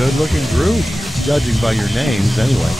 good looking group, judging by your names, anyway.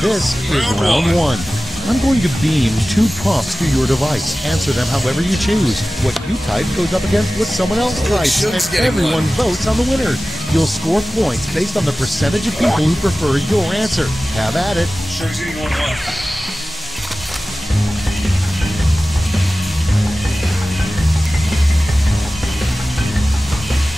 This is Round one. I'm going to beam two prompts to your device. Answer them however you choose. What you type goes up against what someone else types, and everyone votes on the winner. You'll score points based on the percentage of people who prefer your answer. Have at it.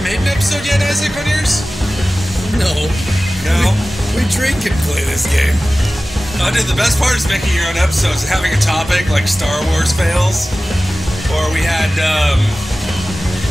Haven't made an episode yet, Isaac, on yours? No. No. We drink and play this game. Oh, dude, the best part is making your own episodes, having a topic like Star Wars fails, or we had, um,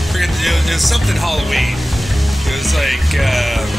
forget the, it was something Halloween. It was like um,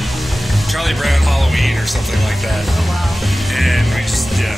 Charlie Brown Halloween or something like that. Oh wow. And we just, yeah.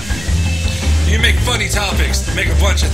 You make funny topics, make a bunch of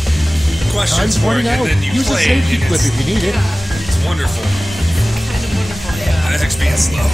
questions Time's for it, out. and then you Use a play it. safety clip if you need it. it's wonderful. Isaac's being slow.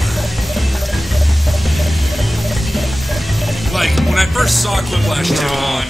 Like when I first saw Quiplash 2 on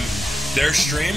their stream,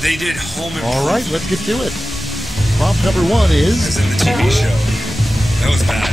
they did home improvement All right, let's get to it. Prompt number one is as in the TV show. That was bad.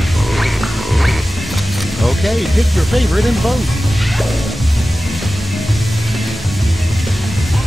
okay. Pick your favorite and vote.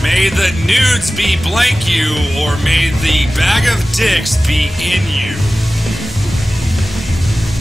May the nudes be blank you, or may the bag of dicks be in you.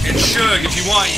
And Shug, if you want,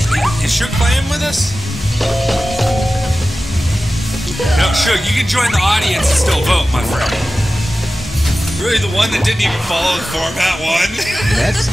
is Shug playing with us? No, Shug, you can join the audience and still vote, my friend. Really, the one that didn't even follow the format one. Next.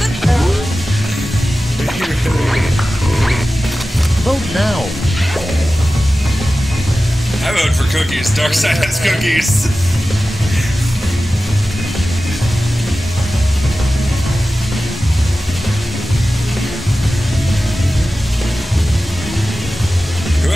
Vote now. I vote for cookies. Dark side has cookies.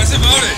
Who hasn't voted?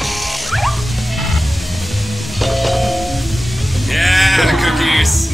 Yeah, the cookies.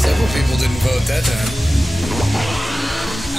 Several people didn't vote that time.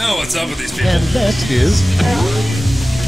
Oh, what's up with these people? And next is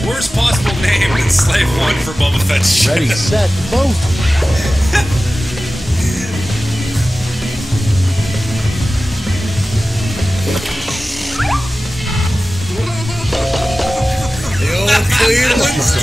Worst possible name than Slave One for Boba Fett shit. ready, set, vote.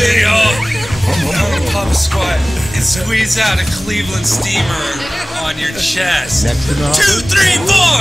Cleveland Stay State. up. Pop a squat and squeeze out a Cleveland steamer on your chest. Next in the hopper, Two, three, four.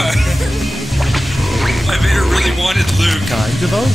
My Vader really wanted Luke. time to vote.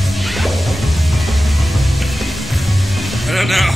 I don't know.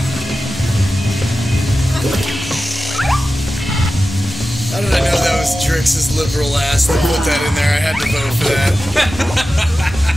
How did I know that was Drix's liberal ass that put that in there? I had to vote for that.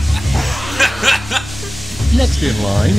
Next in line,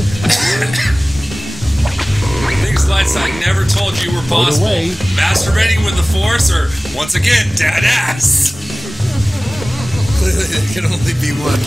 Things lights I never told you were Vote possible. away. Masturbating with the Force, or once again, dad ass. Clearly, there can only be one.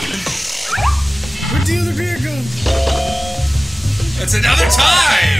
Where'd the other beer go? It's another tie.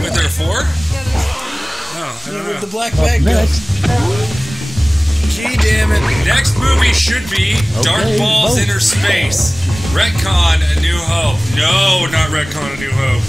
Wait, there are four? Oh, I don't Where'd know. the black bag go? next, Gee, damn it. Next movie should be Dark Balls vote. Inner Space. Retcon A New Hope. No, not Retcon A New Hope.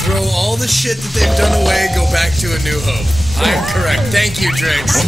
Throw all the shit that they've done away, go back to A New Hope. I am correct. Thank you, Drix.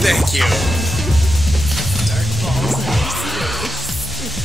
Thank you.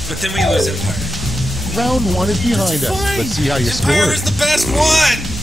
But then we lose Empire. round one is behind us. fine. Let's see how you Empire scored. is the best one.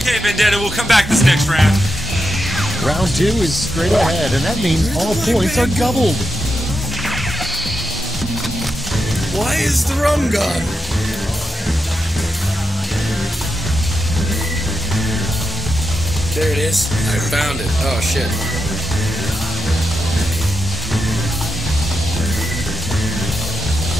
Okay, Vendetta. We'll come back this next round. Round two is straight ahead, and that means all points are doubled. Why is the rum gone? There it is. I found it. Oh shit.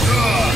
Oh,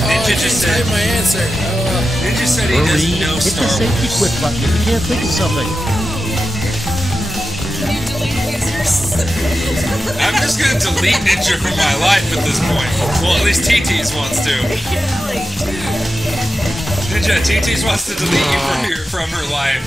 I Ninja can't just type said. my answer. Oh, Ninja said he Hurry, doesn't know hit the Star safety Wars. quit button if you can't think of something. Can you delete users? I'm just gonna delete Ninja from my life at this point. Well, at least TT's wants to. yeah, like, Ninja, TT's wants to delete you from, ah. your, from her life.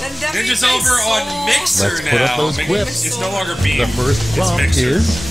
then that makes Ninja's over on Mixer Let's now. put up those Make- quips. It's no longer Beam. The first it's prompt Mixer. is.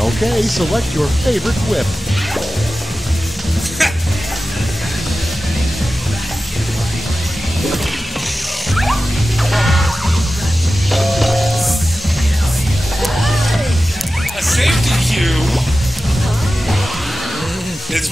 Okay, select your favorite quip.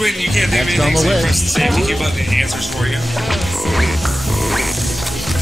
When you can't think of anything, the so you press the safety cue button it answers for you.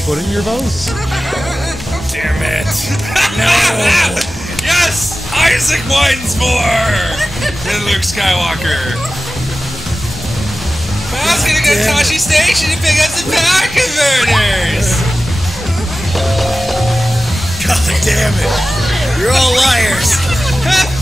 Put in your votes. Damn it. no! yes! Isaac wins more than Luke Skywalker. I was gonna go to Tosche Station and pick up some power converters! God damn it! You're all liars.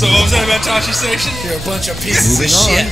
So what was that about Tosche Station? You're a bunch of pieces Moving of shit.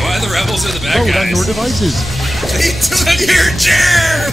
Why the rebels are the bad Vote on guys? your devices. They took Took your germ!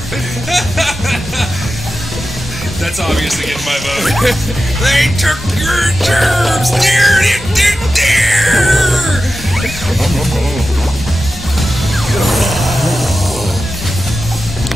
That's obviously getting my vote. they took your germs! Dear, dear, dear, dear!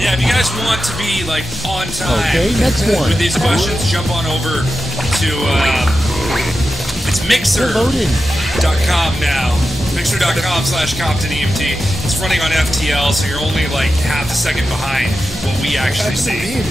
Yeah, if you guys want to be like on time Okay, next one. with these questions, jump on over to uh, it's. Mixer.com now. Mixer.com slash Compton EMT. It's running on FTL, so you're only like half a second behind what we actually see.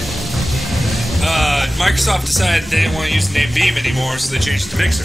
Uh, Microsoft decided they didn't want to use the name Beam anymore, so they changed it to Mixer.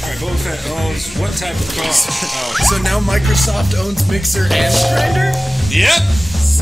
Alright, Boba Fett owns what type of car? Oh. So now Microsoft owns Mixer and Grindr? Yep!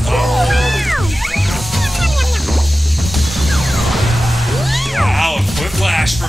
Wow,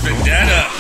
Vendetta.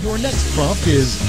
Your next prompt is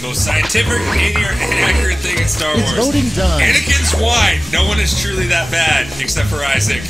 Most scientific and accurate thing in Star it's Wars. voting time. Anakin's wine. No one is truly that bad except for Isaac.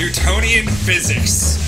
Newtonian physics.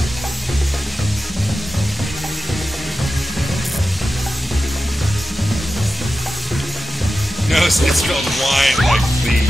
No, it's it's spelled wine like the.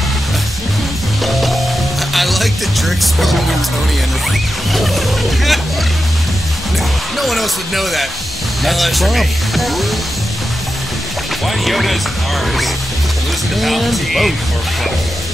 I like the Drake spelled Newtonian. no one else would know that. Next Unless you're Why Yoda's in arms? Listen to And Palpatine or fuck.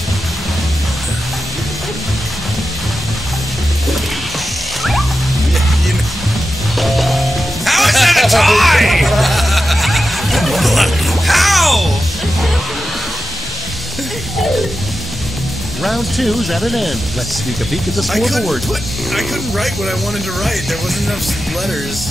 Round two's at an end. Let's sneak a peek at the I couldn't scoreboard. put, I couldn't write what I wanted to write. There wasn't enough letters.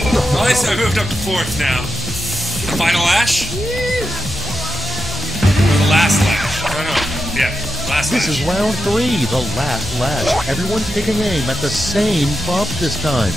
Well, at I moved up to fourth now. Final lash? Or the last lash? I don't know. Yeah, last This lash. is round three, the last lash. Everyone's taking aim at the same prompt this time.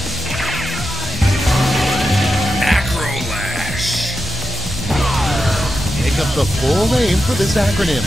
The full name for this acronym.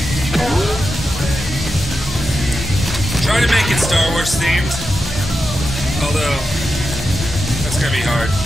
Try to make it Star Wars themed. Although, that's gonna be hard.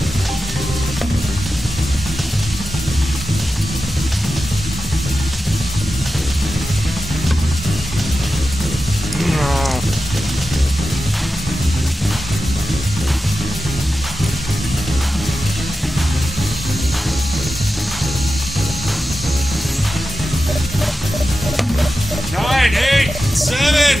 Seven,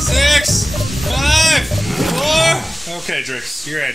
six, five, four. Okay, Drix, you're in.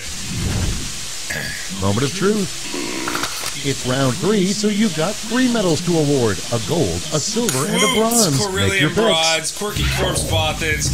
Moment of truth. It's round three, so you've got three medals to award: a gold, a silver, and a bronze. Make your Corellian picks. Broads, Quirky Corpse Bothans,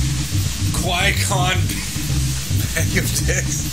Qui-Gon Bag of Dicks,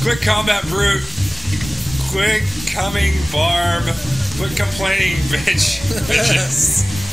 Quick Combat Brute, Quick Coming Barb, Quick Complaining Bitch, Bitches.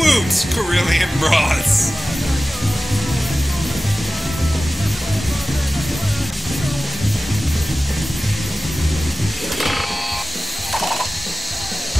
Corellian Broads.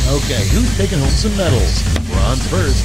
Okay, who's taking home some medals? Bronze first,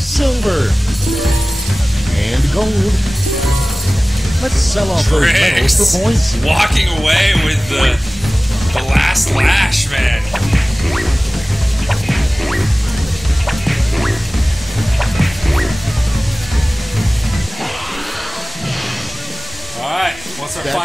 silver, and gold. Let's sell off those medals for points. walking away with the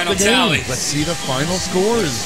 the game. tally? Let's see the final scores.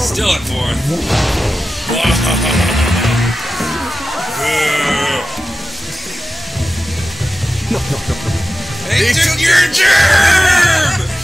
Still at fourth. they took your germ!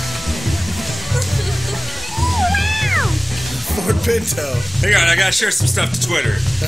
Ford Pinto. Hang on, I gotta share some stuff to Twitter.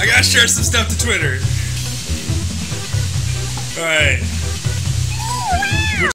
I gotta share some stuff to Twitter. Alright.